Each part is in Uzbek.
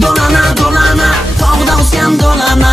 Dolana dolana tog'da o'sgan dolana.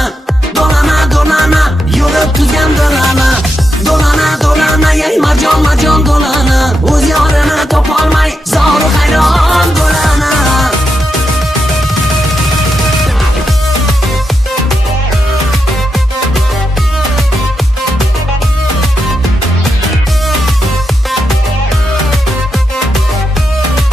Dolana dolana yo'lib tuzgan Dolana.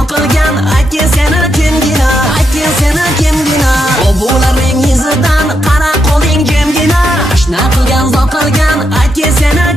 Qilgan zot qilgan aytgin seni kimgina? Aytgin seni kimgina? Bularning izidan qarab qolding jimgina Ashna qilgan zot qilgan aytgin seni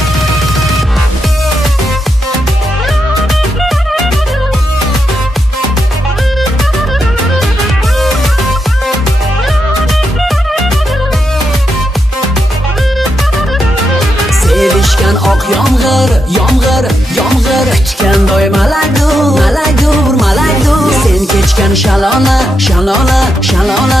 yomg'ir, yomg'ir, yomg'ir. Kutgan doy malagur, malagur, malagur Sen kechgan shalona shalona shalona.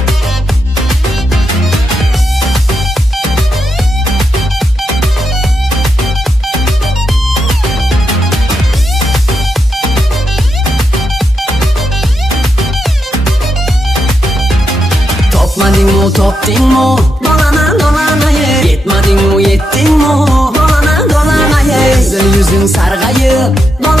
Topladın mı toptin mu? Dolana dolana ye Yetmedin mu yettin mu? Dolana dolana ye Yüzün yüzün sargayıp Dolana